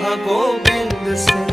ਗੋਬਿੰਦ ਸਿੰਘ।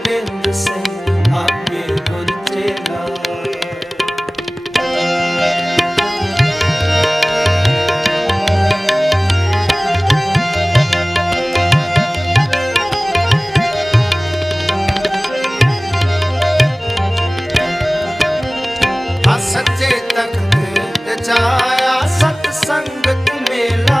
ਤਖਤ ਰਚਾਇਆ ਸਤ ਸੰਗਤ ਮੇਲਾ।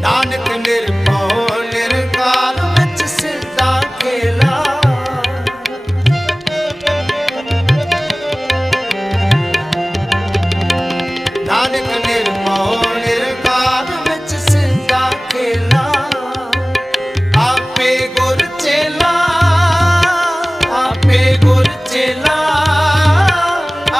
ਨਾਨਕ ਨਿਰਮਲ